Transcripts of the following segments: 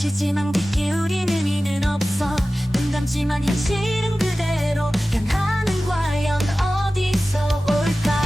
지지만 귀 기울인 의미는 없어. 눈 감지만 현실은 그대로. 변하는 과연 어디서 올까?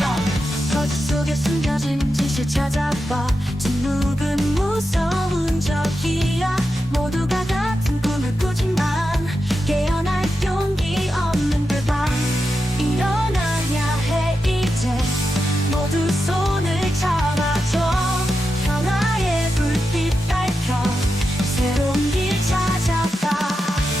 어, 거짓 속에 숨겨진 진실 찾아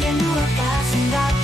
and you were.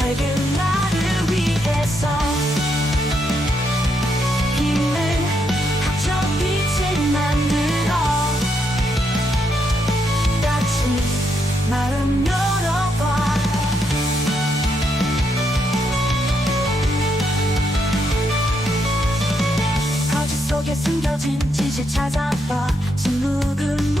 숨겨진 지식 찾아봐. 침묵은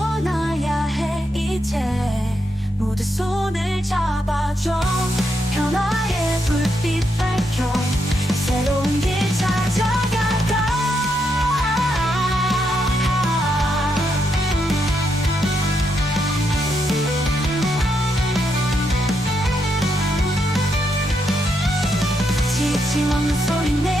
시원한 소리내